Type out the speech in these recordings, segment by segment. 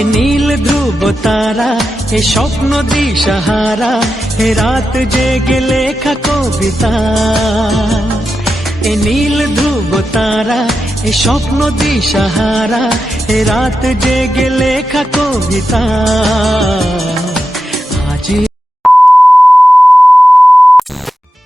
এ নীল ধ্রুব তারা, এ স্বপ্ন দিশাহারা, এ রাত জেগে লেখা কবিতা। এ নীল ধ্রুব তারা, এ স্বপ্ন দিশাহারা, এ রাত জেগে লেখা কবিতা।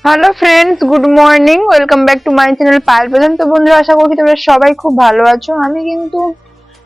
Hello friends good morning welcome back to my channel Payel Pradhan তো বন্ধুরা, আশা করছি তোমরা সবাই খুব ভালো আছো। আমি কিন্তু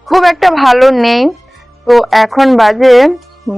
খুব একটা ভালো নেই। তো এখন বাজে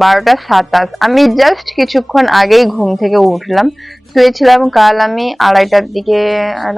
বারোটা সাতাশ। আমি জাস্ট কিছুক্ষণ আগেই ঘুম থেকে উঠলাম। শুয়েছিলাম কাল আমি আড়াইটার দিকে,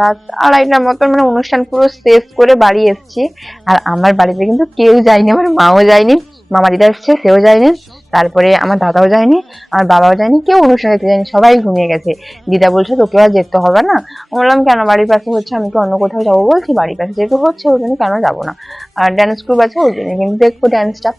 রাত আড়াইটার মতন মানে অনুষ্ঠান পুরো শেষ করে বাড়ি এসছি। আর আমার বাড়িতে কিন্তু কেউ যায়নি, আমার মাও যায়নি মামা দিদা এসছে, সেও যায়নি। তারপরে আমার দাদাও যায়নি, আমার বাবাও যায়নি, কেউ অনুষ্ঠান দেখতে যায়নি, সবাই ঘুমিয়ে গেছে। দিদা বলছে তোকে আর যেতে হবে না? বললাম, কেন? বাড়ির পাশে হচ্ছে, আমি তো অন্য কোথাও যাব? বলছি, বাড়ির পাশে যেহেতু হচ্ছে, ওই জন্য কেন যাব না? আর ড্যান্স গ্রুপ আছে, ওই জন্য কিন্তু দেখব ড্যান্সটা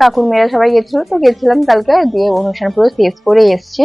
কাকুর মেয়েরা সবাই গেছিল, তো গেছিলাম কালকে, দিয়ে অনুষ্ঠান পুরো শেষ করে এসছি।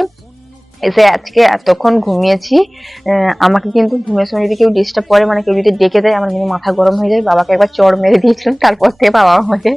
এসে আজকে এতক্ষণ ঘুমিয়েছি। আমাকে কিন্তু ঘুমের সময় যদি কেউ ডিস্টার্ব করে মানে কেউ যদি ডেকে দেয়, আমার কিন্তু মাথা গরম হয়ে যায়। বাবাকে একবার চড় মেরে দিয়েছিলাম, তারপর থেকে বাবা আমাকে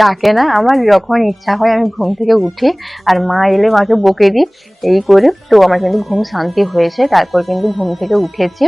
ডাকে না। আমার যখন ইচ্ছা হয়, আমি ঘুম থেকে উঠি আর মা এলে মাকে বকে দিই। এই করি তো আমার কিন্তু ঘুম শান্তি হয়েছে। তারপর কিন্তু ঘুম থেকে উঠেছি।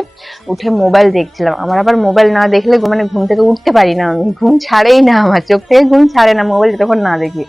উঠে মোবাইল দেখছিলাম। আমার আবার মোবাইল না দেখলে মানে ঘুম থেকে উঠতে পারি না আমি। ঘুম ছাড়েই না আমার। চোখ থেকে ঘুম ছাড়ে না, মোবাইল যতক্ষণ না দেখি।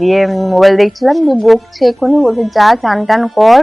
দিয়ে মোবাইল দেখছিলাম, দিয়ে বকছে এখনই, বলছে, যা, চান টান কর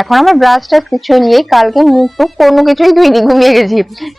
এখন আমার ব্রাশ টাশ কিছু নিয়ে কালকে মুখ টুক কোনো কিছুই ধুইনি, ঘুমিয়ে গেছি।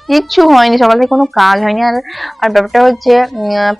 কিচ্ছু হয়নি, সকাল থেকে কোনো কাজ হয়নি। আর আর ব্যাপারটা হচ্ছে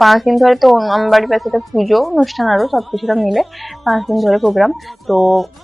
পাঁচ দিন ধরে তো আমার বাড়ির পাশে তো পুজো, অনুষ্ঠান আরও সবকিছুটা মিলে পাঁচ দিন ধরে প্রোগ্রাম তো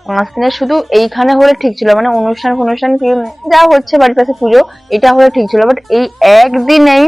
পাঁচ দিনে শুধু এইখানে হলে ঠিক ছিল মানে অনুষ্ঠান অনুষ্ঠান কি, যা হচ্ছে বাড়ির পাশে পুজো, এটা হলে ঠিক ছিল। বাট এই একদিনেই,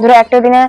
ধরো একটা দিনে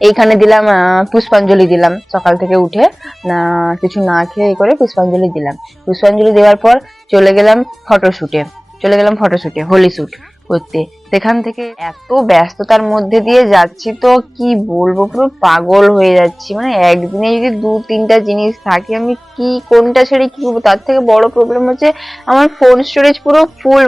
এইখানে দিলাম পুষ্পাঞ্জলি দিলাম সকাল থেকে উঠে। না, কিছু না খেয়ে করে পুষ্পাঞ্জলি দিলাম। পুষ্পাঞ্জলি দেওয়ার পর চলে গেলাম ফটোশুটে চলে গেলাম ফটোশুটে হোলি শুট করতে। সেখান থেকে এত ব্যস্ততার মধ্যে দিয়ে যাচ্ছি তো, কি বলব? পুরো পাগল হয়ে যাচ্ছি। মানে একদিনে যদি দু তিনটা জিনিস থাকে, আমি কি, কোনটা ছেড়ে কি করব? তার থেকে বড় প্রবলেম হচ্ছে আমার ফোন স্টোরেজ পুরো ফুল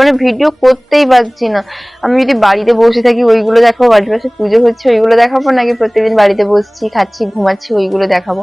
মানে ভিডিও করতেই পারছি না। আমি যদি বাড়িতে বসে থাকি, ওইগুলো দেখাবো বাড়ির পাশে পুজো হচ্ছে, ওইগুলো দেখাবো নাকি প্রত্যেকদিন বাড়িতে বসছি, খাচ্ছি, ঘুমাচ্ছি, ওইগুলো দেখাবো।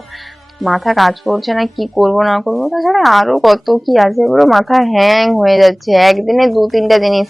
মাথা কাজ করছে না, কি করব, না করব, তাছাড়া আরও কত কি আছে, পুরো মাথা হ্যাং হয়ে যাচ্ছে, একদিনে দু তিনটা জিনিস।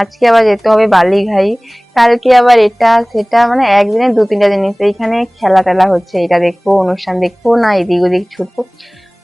আজকে আবার যেতে হবে বালিঘাই, কালকে আবার এটা, সেটা মানে একদিনে দু তিনটা জিনিস। এইখানে খেলা টেলা হচ্ছে, এটা দেখব, অনুষ্ঠান দেখব, না এদিক ওদিক ছুটবো।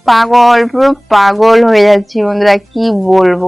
পাগল, পুরো পাগল হয়ে যাচ্ছি বন্ধুরা, কি বলব?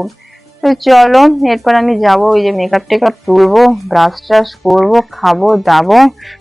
তো চলো, এরপর আমি যাব ওই যে মেকআপ টেকআপ তুলবো ব্রাশ ট্রাশ করব, খাব, দাবো,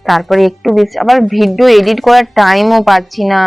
তারপরে একটু বেশি, আবার ভিডিও এডিট করার টাইমও পাচ্ছি না।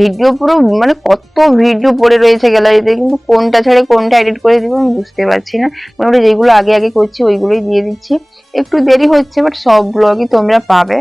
ভিডিও পুরো মানে কত ভিডিও পড়ে রয়েছে গ্যালারিতে কিন্তু কোনটা ছেড়ে কোনটা এডিট করে দিব আমি বুঝতে পারছি না। মোটামুটি যেগুলো আগে আগে করছি, ওইগুলোই দিয়ে দিচ্ছি। একটু দেরি হচ্ছে বাট সব ব্লগই তোমরা পাবে।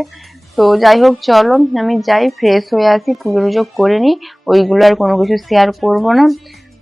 তো যাই হোক, চলো, আমি যাই ফ্রেশ হয়ে আসি, পুজো টুজো করে নিই, ওইগুলো আর কোনো কিছু শেয়ার করব না।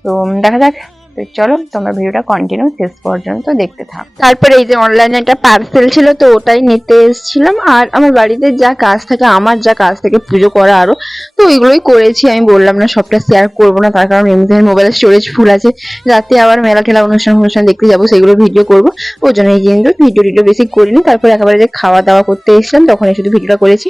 তো দেখা যাক। তো চলো, তোমরা ভিডিওটা কন্টিনিউ শেষ পর্যন্ত দেখতে থাকো। তারপরে এই যে অনলাইনে একটা পার্সেল ছিল, তো ওটাই নিতে এসেছিলাম। আর আমার বাড়িতে যা কাজ থাকে, আমার যা কাজ থাকে, পুজো করা আরও, তো ওইগুলোই করেছি। আমি বললাম না, সবটা শেয়ার করব না, তার কারণ এমনিতে মোবাইলের স্টোরেজ ফুল আছে। রাতে আবার মেলা ঠেলা অনুষ্ঠান অনুষ্ঠান দেখতে যাব, সেগুলো ভিডিও করব। ওই জন্য কিন্তু ভিডিও টিডিও বেশি করিনি। তারপরে একেবারে যে খাওয়া দাওয়া করতে এসেছিলাম তখন শুধু ভিডিওটা করেছি।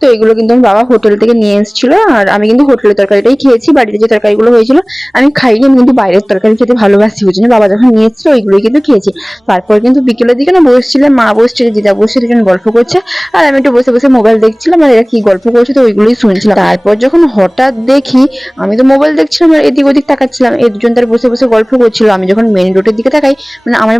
তো এগুলো কিন্তু আমার বাবা হোটেল থেকে নিয়ে এসেছিল। আর আমি কিন্তু হোটেলের তরকারিটাই খেয়েছি। বাড়িতে যে তরকারিগুলো হয়েছিল, আমি খাইনি, আমি কিন্তু বাইরের তরকারি খেতে ভালোবাসি ওই জন্য বাবা যখন নিয়ে ওইগুলোই কিন্তু খেয়েছি। তারপর কিন্তু বিকেলের দিকে না বসছিলাম মা বসছিল দিদা বসছে দুজন গল্প করছে। আর আমি একটু বসে বসে মোবাইল দেখছিলাম, আর এরা কি গল্প করছে তো ওইগুলোই শুনছিলাম। তারপর যখন হঠাৎ দেখি, আমি তো মোবাইল দেখছিলাম আর এদিক ওদিক তাকাচ্ছিলাম। এই দুজন তার বসে বসে গল্প করছিল। আমি যখন মেন রোডের দিকে তাকাই মানে আমার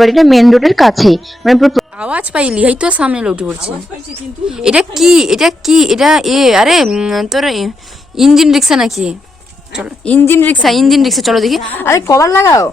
বাড়িটা মেন রোডের কাছেই। মানে আওয়াজ পাইলি এই তো সামনে উঠে পড়ছে এটা কি? এটা কি? এটা এ, আরে তোর ইঞ্জিন রিক্সা নাকি? চলো, ইঞ্জিন রিক্সা ইঞ্জিন রিক্সা চলো দেখি। আরে, কভার লাগাও।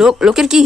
লোক, লোকের কি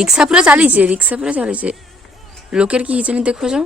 রিক্সা পুরো চালিয়েছে? রিক্সা পুরো চালিয়েছে। লোকের কি হিচেনি দেখো যাও।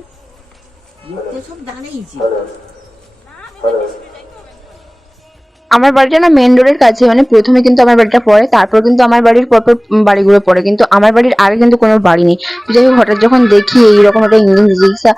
আমার বাড়িটা না মেন রোডের কাছে মানে প্রথমে কিন্তু আমার বাড়িটা পড়ে, তারপর কিন্তু আমার বাড়ির পরপর বাড়িগুলো পড়ে, কিন্তু আমার বাড়ির আগে কিন্তু কোনো বাড়ি নেই। যাই হোক, হঠাৎ যখন দেখি এইরকম একটা ইঞ্জিন রিক্সা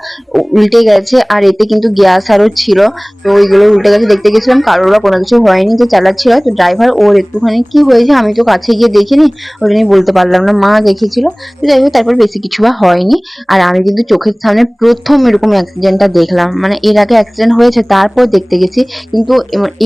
উল্টে গেছে, আর এতে কিন্তু গ্যাস আরও ছিল, তো ওইগুলো উল্টে গেছে, দেখতে গেছিলাম, কারোর কোনো কিছু হয়নি যে চালাচ্ছিল, তো ড্রাইভার ওর একটুখানি কি হয়েছে আমি তো কাছে গিয়ে দেখিনি, ওটা নিয়ে বলতে পারলাম না, মা দেখেছিল, তো যাই হোক, তারপর বেশি কিছু বা হয়নি, আর আমি কিন্তু চোখের সামনে প্রথম এরকম অ্যাক্সিডেন্টটা দেখলাম মানে এর আগে অ্যাক্সিডেন্ট হয়েছে, তারপর দেখতে গেছি, কিন্তু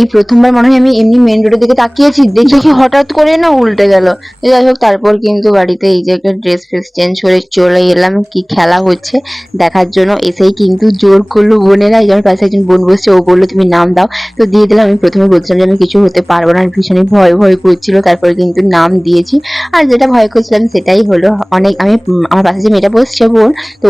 এই প্রথমবার মনে হয় আমি এমনি মেন রোডের দিকে তাকিয়েছি, দেখি হঠাৎ করে না উল্টে গেল। যাই হোক, তারপর কিন্তু বাড়িতে এই যে একটা ড্রেস ফ্রেস চেঞ্জ করে চলে এলাম, কি খেলা হচ্ছে দেখার জন্য। এসেই কিন্তু জোর করল বোনেরা, এই যে আমার পাশে একজন বোন বসছে, ও বলল, তুমি নাম দাও। তো দিয়ে দিলাম, আমি প্রথমে বলছিলাম যে আমি কিছু হতে পারব না ভীষণই ভয় ভয় করছিল। তারপরে কিন্তু নাম দিয়েছি। আর যেটা ভয় করছিলাম, সেটাই হলো অনেক, আমি আমার পাশে যে মেয়েটা বসছে বোন, তো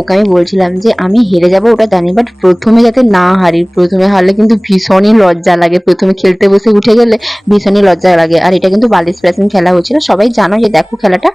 ওকে আমি বলছিলাম যে, আমি হেরে যাব ওটা জানি বাট প্রথমে যাতে না হারি, প্রথমে হারলে কিন্তু ভীষণই লজ্জা লাগে, প্রথমে খেলতে বসে উঠে গেলে ভীষণই লজ্জা লাগে। আর এটা কিন্তু বালিশ প্লাসিং খেলা হচ্ছিল। সবাই জানো যে দেখো খেলাটা।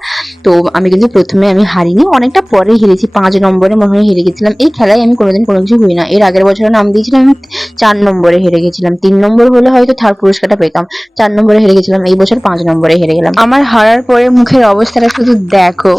তো আমি কিন্তু প্রথমে আমি হারিনি। অনেকটা পরে হেরেছি। পাঁচ নম্বরে মনে হয় হেরে গেছিলাম। এই খেলায় আমি কোনোদিন কোনো কিছু হই না। এর আগের বছর নাম দিয়েছিলাম আমি চার নম্বরে হেরে গেছিলাম। তিন নম্বর হলে হয়তো থার্ড পুরস্কারটা পেতাম। চার নম্বরে হেরে গেছিলাম। এই বছর পাঁচ নম্বরে হেরে গেলাম। আমার হারার পরে মুখের অবস্থাটা শুধু দেখো।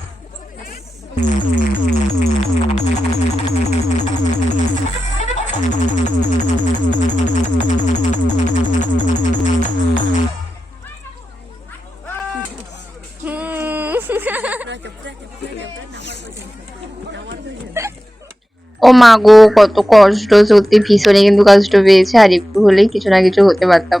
মা গো কত কষ্ট সত্যি ভীষণই কিন্তু কষ্ট পেয়েছে। আর একটু হলেই কিছু না কিছু হতে পারতাম।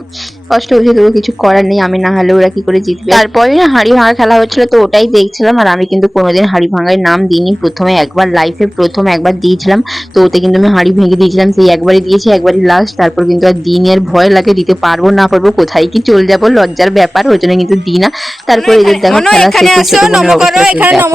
কষ্ট হয়েছে তবু কিছু করার নেই আমি না হলে ওরা কি করে জিতবে? তারপরে না হাড়ি ভাঙা খেলা হচ্ছিল তো ওটাই দেখছিলাম। আর আমি কিন্তু কোনোদিন হাড়ি ভাঙায় নাম দিইনি। প্রথমে একবার লাইফে প্রথম একবার দিয়েছিলাম। তো ওতে কিন্তু আমি হাড়ি ভেঙে দিয়েছিলাম সেই একবারই দিয়েছি একবারই লাস্ট তারপর কিন্তু আর দিনই আর ভয় লাগে দিতে পারব না পারব কোথায় কি চলে যাব লজ্জার ব্যাপার ওই জন্য কিন্তু দিই না। তারপর এদের দেখো খেলা শেষে নম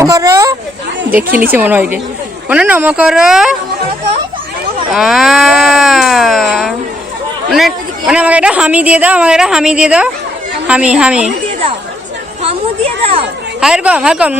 দেখো। দেখি নিচে মনে হয়। মনে নম করো। মানে মানে আমাকে একটা হামি দিয়ে দাও আমাকে একটা হামি দিয়ে দাও। হামি হামি। দিয়ে কম হায়ার কম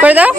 করে দাও।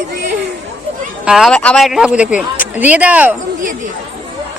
আবার আবার একটা ঠাকুর দেখবে। দিয়ে দাও।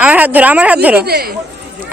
আমার হাত ধরো আমার হাত ধরো।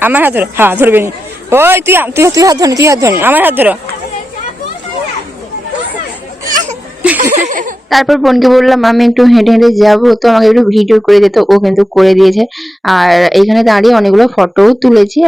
আমার হাত ধরো। হ্যাঁ ধরবে নি। ওই তুই তুই তুই হাত ধরনি তুই হাত ধরনি আমার হাত ধরো। তারপর বোনকে বললাম, আমি একটু হেঁটে হেঁটে যাব, তো আমাকে একটু ভিডিও করে দিত ও কিন্তু করে দিয়েছে। আর এখানে দাঁড়িয়ে অনেকগুলো ফটোও তুলেছি।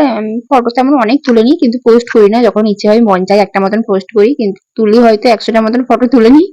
ফটো তেমন অনেক তুলে নিই কিন্তু পোস্ট করি না। যখন ইচ্ছে হয় মন চায় একটা মতন পোস্ট করি, কিন্তু তুলি হয়তো একশোটার মতন ফটো তুলে নিই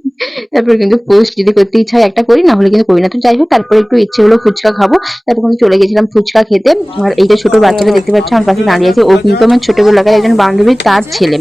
তারপর কিন্তু পোস্ট যদি করতে ইচ্ছা হয় একটা করি, না হলে কিন্তু করি না। তো যাই হোক, তারপর একটু ইচ্ছে হলো ফুচকা খাব। তারপর কিন্তু চলে গেছিলাম ফুচকা খেতে। আর এই যে ছোট বাচ্চাটা দেখতে পাচ্ছি, আমার পাশে দাঁড়িয়ে আছে। ও কিন্তু আমার ছোটবেলাকার একজন বান্ধবী তার ছেলে।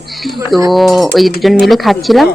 তো ওই দুজন মিলে খাচ্ছিলাম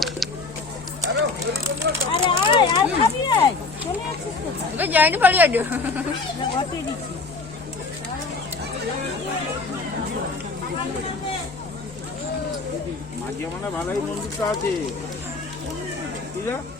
আরে আয় আর খাবি আয় চলে যাইনি পালিয়ে যাও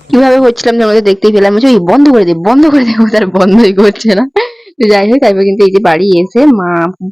কীভাবে হচ্ছিলাম তোমাদের দেখতেই পেলাম। বলছি, "ওই বন্ধ করে দে বন্ধ করে দেবো তার বন্ধই করছে না। তো যাই হোক, তারপর কিন্তু এই যে বাড়ি এসে মা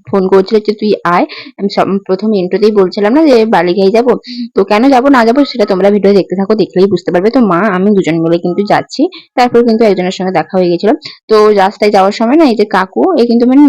ফোন করছিল যে, তুই আয়। আমি প্রথম ইন্ট্রোতেই বলছিলাম না যে বালিঘাই যাব। তো কেন যাব, না যাব সেটা তোমরা ভিডিও দেখতে থাকো, দেখলেই বুঝতে পারবে। তো মা, আমি দুজন মিলে কিন্তু যাচ্ছি। তারপর কিন্তু একজনের সঙ্গে দেখা হয়ে গেছিল। তো রাস্তায় যাওয়ার সময় না, এই যে কাকু, এ কিন্তু মানে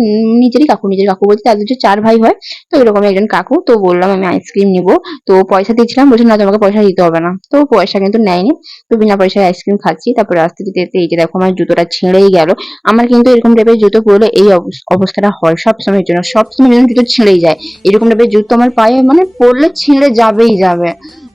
নিজেরই কাকু, নিজের কাকু বলতে তাদের যে চার ভাই হয়, তো এরকম একজন কাকু। তো বললাম, আমি আইসক্রিম নিবো। তো পয়সা দিয়েছিলাম, বলছি, না, তোমাকে পয়সা দিতে হবে না। তো পয়সা কিন্তু নেয়নি। তো বিনা পয়সায় আইসক্রিম খাচ্ছি। তারপর রাস্তা যেতে এই যে দেখো, আমার জুতোটা ছিঁড়েই গেল। আমার কিন্তু এরকম টাইপের জুতো পরলে এই অবস- অবস্থাটা হয় সব সময়ের জন্য, সব সময় যেন জুতো ছিঁড়েই যায়। এরকম টাইপের জুতো আমার পায়ে মানে পরলে ছিঁড়ে যাবেই যাবে।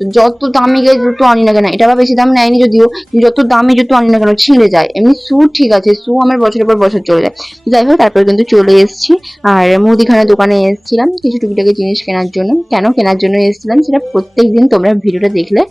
যত দামি গায়ে জুতো আনি না কেন, এটা বেশি দাম নেয়নি যদিও যত দামি জুতো আনি না কেন, ছিঁড়ে যায়। এমনি শু ঠিক আছে শু আমার বছরের পর বছর চলে যায়। যাই হোক, তারপর কিন্তু চলে এসেছি। আর মুদিখানা দোকানে এসেছিলাম কিছু টুকিটাকি জিনিস কেনার জন্য। কেন কেনার জন্য এসেছিলাম সেটা প্রত্যেক দিন তোমরা ভিডিওটা দেখলে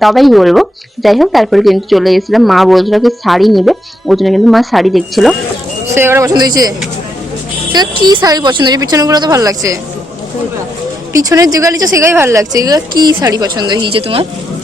তবেই বলব। যাই হোক, তারপরে কিন্তু চলে এসেছিলাম। মা বলছিল কি শাড়ি নেবে। ওই জন্য কিন্তু মা শাড়ি দেখছিল। সে এগুলো পছন্দ হয়েছে। সেটা কি শাড়ি পছন্দ হয়েছে? পিছনেগুলো তো ভালো লাগছে। পিছনের যেগুলো নিচ্ছে সেগুলোই ভালো লাগছে। এগুলো কি শাড়ি পছন্দ হয়েছে তোমার? ওটে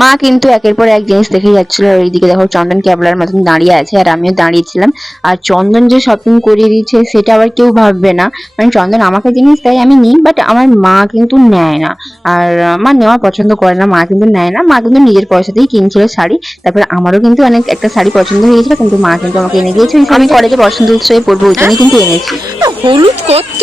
মা কিন্তু একের পর এক জিনিস দেখে যাচ্ছিল আর এইদিকে দেখো চন্দন ক্যাবলার মতন দাঁড়িয়ে আছে আর আমিও দাঁড়িয়েছিলাম। আর চন্দন যে শপিং করিয়ে দিয়েছে সেটা আবার কেউ ভাববে না। মানে চন্দন আমাকে জিনিস দেয় আমি নিই বাট আমার মা কিন্তু নেয় না। আর মা নেওয়া পছন্দ করে না মা কিন্তু নেয় না। মা কিন্তু নিজের পয়সাতেই কিনছিল শাড়ি তারপরে আমারও কিন্তু অনেক একটা শাড়ি পছন্দ হয়েছিল কিন্তু মা কিন্তু আমাকে এনে দিয়েছে। আমি কলেজে বসন্ত উৎসবে পড়ব ওই জন্যই কিন্তু এনেছি। না, হলুদ কত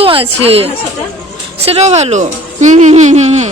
আছে? সেটাও ভালো। হুম হুম হুম হুম হুম।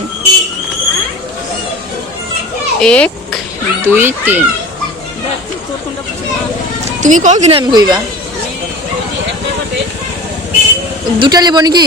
এক, দুই, তিন। তুমি কদিন আমি কইবা দুটা লিব নাকি?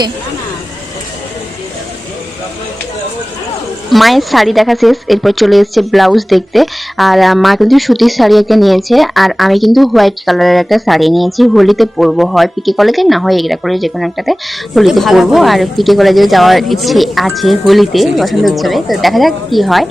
মায়ের শাড়ি দেখা শেষ, এরপর চলে এসেছে ব্লাউজ দেখতে। আর মা কিন্তু সুতির শাড়ি একটা নিয়েছে আর আমি কিন্তু হোয়াইট কালারের একটা শাড়ি নিয়েছি। হোলিতে পরবো হয় পিকে কলেজে না হয় এগরা করে যে কোনো একটাতে হোলিতে পরবো। আর পিকে কলেজে যাওয়ার ইচ্ছে আছে হোলিতে বসন্ত উৎসবে তো দেখা যাক কি হয়।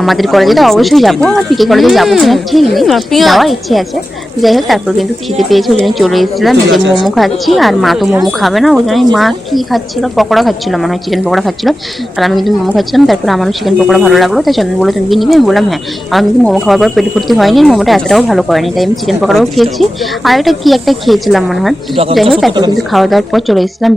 আমাদের কলেজে তো অবশ্যই যাব আর পিকে কলেজে যাব কিনা ঠিক নেই। যাওয়ার ইচ্ছে আছে। যাই হোক তারপর কিন্তু খিদে পেয়েছে ওই জন্য চলে এসেছিলাম। যে মোমো খাচ্ছি আর মা তো মোমো খাবে না ওই জন্য মা কি খাচ্ছিল? পকোড়া খাচ্ছিল মনে হয় চিকেন পকোড়া খাচ্ছিল। আর আমি কিন্তু মোমো খাচ্ছিলাম তারপর আমারও চিকেন পকোড়া ভালো লাগল। তাই চন্দন বলে তুমি কি নিবে? আমি বললাম হ্যাঁ। আমার কিন্তু মোমো খাওয়ার পর পেট ভর্তি হয়নি মোমোটা এতটাও ভালো করেনি তাই আমি চিকেন পকোড়াও খেয়েছি। আর একটা কি একটা খেয়েছিলাম মনে হয়। যাই হোক তারপর কিন্তু খাওয়া দাওয়ার পর চলে এসেছিলাম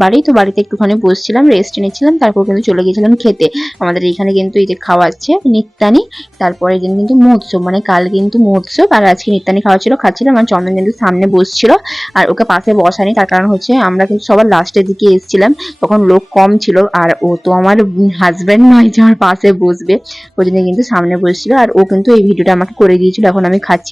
বাড়ি তো বাড়িতে একটুখানি বসছিলাম রেস্ট নিচ্ছিলাম তারপর কিন্তু চলে গিয়েছিলাম খেতে। আমাদের এখানে কিন্তু এই যে খাওয়াচ্ছে নিত্যানি তারপরে দিন কিন্তু মহোৎসব মানে কাল কিন্তু মহোৎসব আর আজকে নিত্যানি খাওয়া ছিল খাচ্ছিলাম আর চন্দন কিন্তু সামনে বসছিল আর ওকে পাশে বসানি তার কারণ হচ্ছে আমরা কিন্তু সবার লাস্টের দিকে এসেছিলাম তখন লোক কম ছিল আর ও তো আমার হাজবেন্ড নয় যে আমার পাশে বসবে ওই জন্য কিন্তু সামনে বসছিল আর ও কিন্তু এই ভিডিওটা আমাকে করে দিয়েছিল। এখন আমি খাচ্ছি,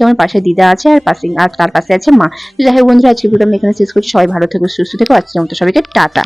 আমার পাশে দিদা আছে আর পাশে, আর তার পাশে আছে মা। যাই হোক বন্ধুরা আজকে ভিডিও আমি এখানে শেষ করছি। সবাই ভালো থেকো, সুস্থ থেকো। আজকে মতো সবাইকে টাটা।